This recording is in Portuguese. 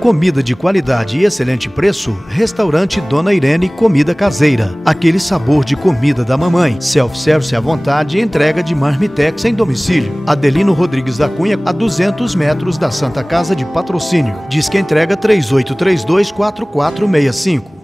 Comida de qualidade e excelente preço, Restaurante Dona Irene Comida Caseira. Aquele sabor de comida da mamãe. Self-service à vontade e entrega de marmitex em domicílio. Adelino Rodrigues da Cunha, a 200 metros da Santa Casa de Patrocínio. Diz que entrega 3832 4465.